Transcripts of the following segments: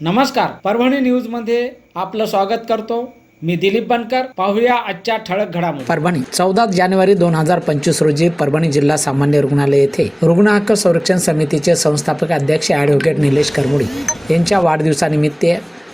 नमस्कार परभणी न्यूजमध्ये आपलं स्वागत करतो. मी दिलीप बनकर पाहूया आजच्या ठळक घडामोडी. परभणी चौदा जानेवारी दोन हजार पंचवीस रोजी परभणी जिल्हा सामान्य रुग्णालय येथे रुग्ण हक्क संरक्षण समितीचे संस्थापक अध्यक्ष ॲडव्होकेट निलेश करमुडी यांच्या वाढदिवसानिमित्त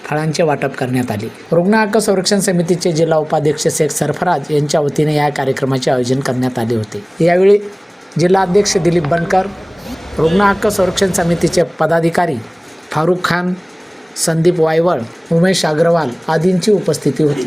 फळांचे वाटप करण्यात आले. रुग्ण हक्क संरक्षण समितीचे जिल्हा उपाध्यक्ष शेख सरफराज यांच्या वतीने या कार्यक्रमाचे आयोजन करण्यात आले होते. यावेळी जिल्हाध्यक्ष दिलीप बनकर रुग्ण हक्क संरक्षण समितीचे पदाधिकारी फारुख खान संदीप वायवळ उमेश अग्रवाल आदींची उपस्थिती होती.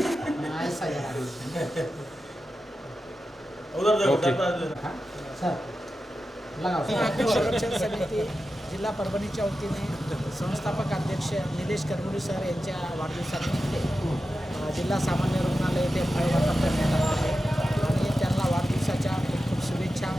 जिल्हा परभणीच्या वतीने संस्थापक अध्यक्ष निलेश करमुडी सर यांच्या वाढदिवसानिमित्त जिल्हा सामान्य रुग्णालय येथे फळवाटप करण्यात आलं आहे. आणि त्यांना वाढदिवसाच्या खूप खूप शुभेच्छा.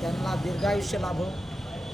त्यांना दीर्घायुष्य लाभो.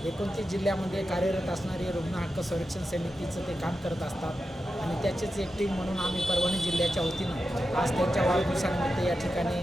एकोणतीस जिल्ह्यामध्ये कार्यरत असणारी रुग्ण हक्क संरक्षण समितीचं ते काम करत असतात आणि त्याचीच एक टीम म्हणून आम्ही परभणी जिल्ह्याच्या वतीनं आज त्यांच्या वाढदिवसानिमित्त या ठिकाणी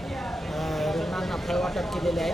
रुग्णांना फळवाटप केलेले आहे.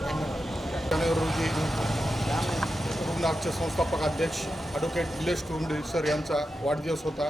धन्यवाद. जानेवारी रोजी रुग्णाचे संस्थापक अध्यक्ष ॲडव्होकेट निलेश कुरुंडे सर यांचा वाढदिवस होता.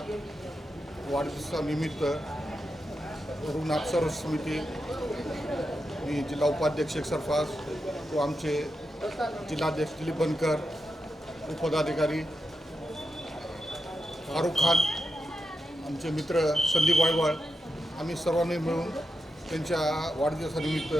वाढदिवसानिमित्त रुग्णात सर्व समिती मी जिल्हा उपाध्यक्ष सरफास सरफाज व आमचे जिल्हाध्यक्ष दिलीप बनकर उपपदाधिकारी फारुख खान आमचे मित्र संदीप वायवळ आम्ही सर्वांनी मिळून त्यांच्या वाढदिवसानिमित्त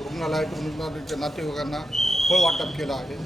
रुग्णालयातून रुग्णालयाच्या नातेवाईकांना फळ वाटप केलं आहे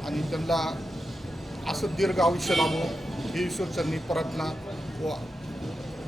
आणि त्यांना असं दीर्घ आयुष्य लाभो ही ईश्वरचरणी प्रार्थना व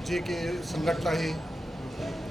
जे काही संघटना आहे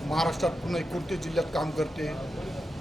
महाराष्ट्रात पुन्हा एकोणतीस जिल्ह्यात काम करते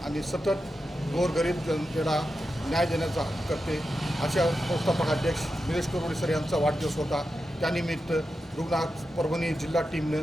आणि सतत गोरगरीब जनतेला न्याय देण्याचा हक्क करते. अशा संस्थापक अध्यक्ष निलेश कुरवडे सर यांचा वाढदिवस होता. त्यानिमित्त रुग्णा परभणी जिल्हा टीमनं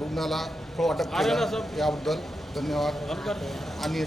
रुग्णाला फळ वाटप केलं. याबद्दल धन्यवाद. आणि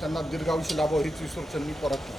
त्यांना दीर्घायुष्य लाभो हीच ईश्वरचरणी परत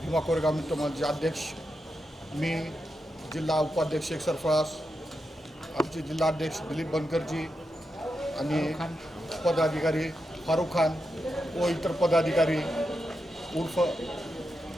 भीमा कोरेगाव मित्र माझे अध्यक्ष मी जिल्हा उपाध्यक्ष शेख सरफराज आमचे जिल्हाध्यक्ष दिलीप बनकरजी आणि पदाधिकारी फारुख खान व इतर पदाधिकारी उर्फ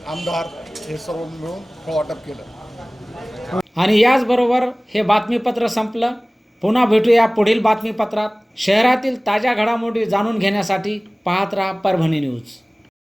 आमदार हे सर्व मिळून फळ वाटप केलं. आणि याचबरोबर हे बातमीपत्र संपलं. पुन्हा भेटूया पुढील बातमीपत्रात. शहरातील ताज्या घडामोडी जाणून घेण्यासाठी पाहत राहा परभणी न्यूज.